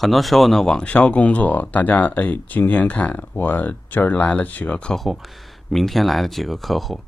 很多时候呢，网销工作，大家哎，今天看我今儿来了几个客户，明天来了几个客户，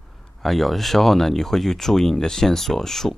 啊，有的时候呢，你会去注意你的线索数，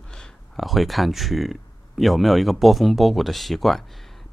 啊，会看去有没有一个波峰波谷的习惯。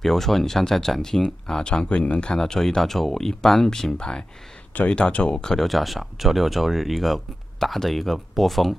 比如说，你像在展厅啊，常规你能看到周一到周五一般品牌，周一到周五客流较少，周六周日一个大的一个波峰，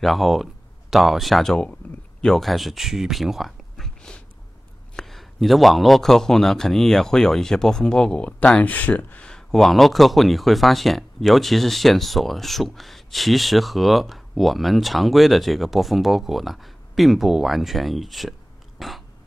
然后到下周又开始趋于平缓。你的网络客户呢，肯定也会有一些波峰波谷，但是网络客户你会发现，尤其是线索数，其实和我们常规的这个波峰波谷呢，并不完全一致。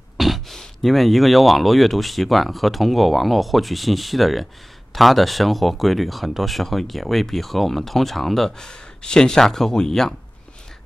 因为一个有网络阅读习惯和通过网络获取信息的人，他的生活规律很多时候也未必和我们通常的线下客户一样。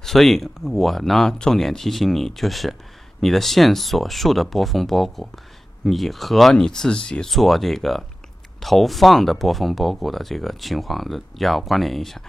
所以我呢，重点提醒你就是。你的线索数的波峰波谷，你和你自己做这个投放的波峰波谷的这个情况要关联一下。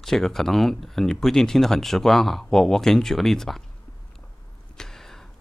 这个可能你不一定听得很直观哈，我我给你举个例子吧。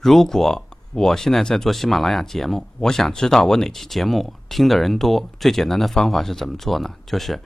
如果我现在在做喜马拉雅节目，我想知道我哪期节目听的人多，最简单的方法是怎么做呢？就是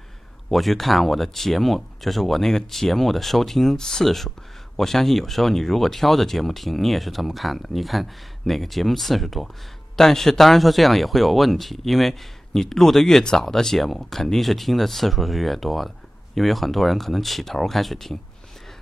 我去看我的节目，就是我那个节目的收听次数。我相信有时候你如果挑着节目听，你也是这么看的。你看哪个节目次数多，但是当然说这样也会有问题，因为你录的越早的节目，肯定是听的次数是越多的，因为有很多人可能起头开始听。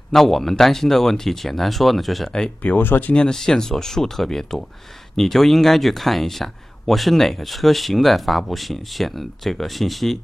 那我们担心的问题，简单说呢，就是哎，比如说今天的线索数特别多，你就应该去看一下，我是哪个车型在发布信线这个信息，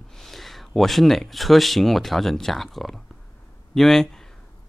我是哪个车型我调整价格了，因为。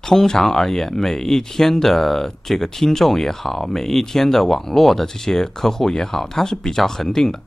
通常而言，每一天的这个听众也好，每一天的网络的这些客户也好，它是比较恒定的。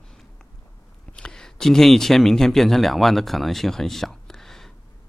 今天一千，明天变成两万的可能性很小。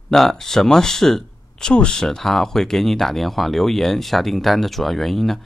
那什么是促使他会给你打电话、留言、下订单的主要原因呢？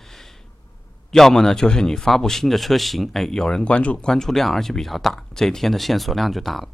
要么呢，就是你发布新的车型，哎，有人关注，关注量而且比较大，这一天的线索量就大了。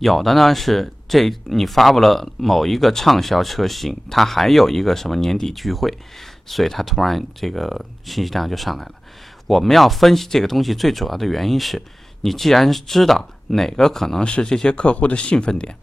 有的呢是这你发布了某一个畅销车型，它还有一个什么年底聚会，所以它突然这个信息量就上来了。我们要分析这个东西最主要的原因是，你既然知道哪个可能是这些客户的兴奋点，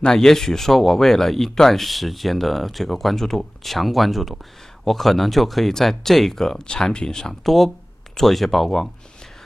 那也许说我为了一段时间的这个关注度强关注度，我可能就可以在这个产品上多做一些曝光，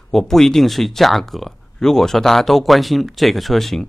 我不一定是价格。如果说大家都关心这个车型，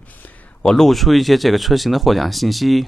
我露出一些这个车型的获奖信息，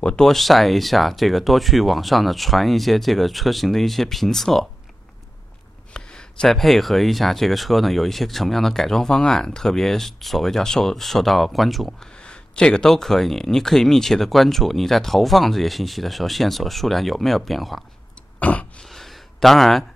我多晒一下这个，多去网上呢传一些这个车型的一些评测，再配合一下这个车呢有一些什么样的改装方案，特别所谓叫受受到关注，这个都可以。你可以密切的关注你在投放这些信息的时候线索数量有没有变化。当然。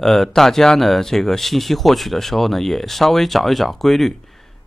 呃，大家呢，这个信息获取的时候呢，也稍微找一找规律，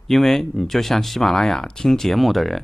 因为你就像喜马拉雅听节目的人，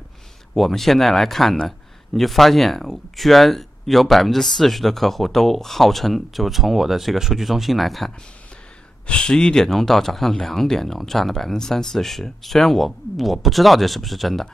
我们现在来看呢，你就发现居然有百分之四十的客户都号称，就从我的这个数据中心来看，十一点钟到早上两点钟占了百分之三四十。虽然我我不知道这是不是真的，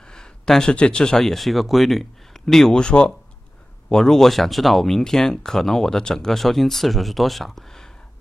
但是这至少也是一个规律。例如说，我如果想知道我明天可能我的整个收听次数是多少。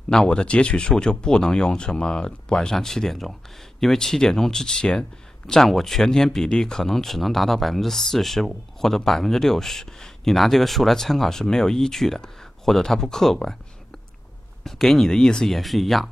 那我的截取数就不能用什么晚上七点钟，因为七点钟之前占我全天比例可能只能达到百分之四十五或者百分之六十，你拿这个数来参考是没有依据的，或者它不客观。给你的意思也是一样，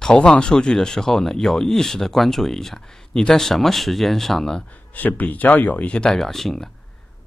投放数据的时候呢，有意识的关注一下你在什么时间上呢是比较有一些代表性的，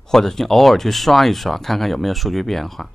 或者你偶尔去刷一刷，看看有没有数据变化。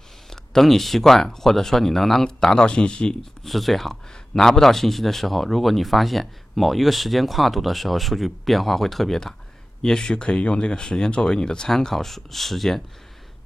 等你习惯，或者说你能能达到信息是最好。拿不到信息的时候，如果你发现某一个时间跨度的时候数据变化会特别大，也许可以用这个时间作为你的参考时时间。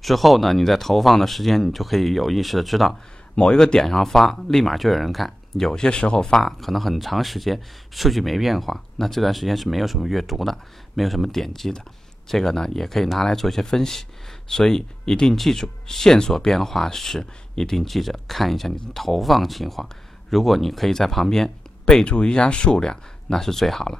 之后呢，你在投放的时间，你就可以有意识的知道某一个点上发，立马就有人看。有些时候发可能很长时间数据没变化，那这段时间是没有什么阅读的，没有什么点击的。这个呢，也可以拿来做一些分析，所以一定记住线索变化时，一定记着看一下你的投放情况。如果你可以在旁边备注一下数量，那是最好了。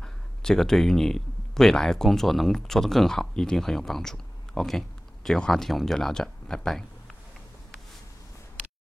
这个对于你未来工作能做得更好，一定很有帮助。OK，这个话题我们就聊这，拜拜。